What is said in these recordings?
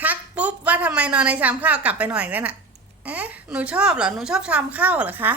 ทักปุ๊บว่าทำไมนอนในชามข้าวกลับไปนอนอีกแล้วน่ะเอ๊ะหนูชอบเหรอหนูชอบชามข้าวเหรอคะ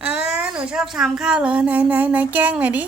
เอ่าหนูชอบชามข้าวเหรอไหนไหนไหนแกล้งหน่อยดิ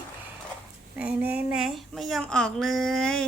ไหนไหนไหนไม่ยอมออกเลย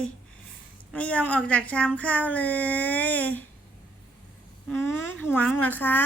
ไม่ยอมออกจากชามข้าวเลยอืมหวงเหรอคะ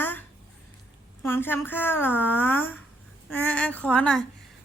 หวงชามข้าวเหรออ่าขอหน่อย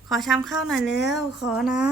ขอชามข้าวหน่อยเร็วขอนะ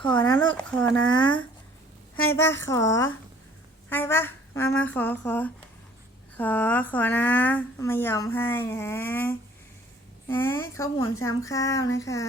ขอนะลูกขอนะ ให้ปะขอ ให้ปะมามาขอขอ ขอขอนะ ไม่ยอมให้นะเอ๊ะเขาห่วงชามข้าวนะคะ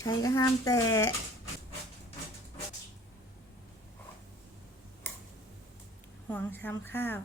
ใครก็ห้ามแตะห่วงชามข้าว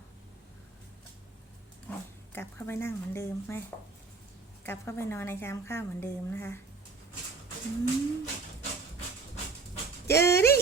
กลับเข้าไปนั่งเหมือนเดิมไหมกลับเข้าไปนอนในชามข้าวเหมือนเดิมนะคะเจอดิ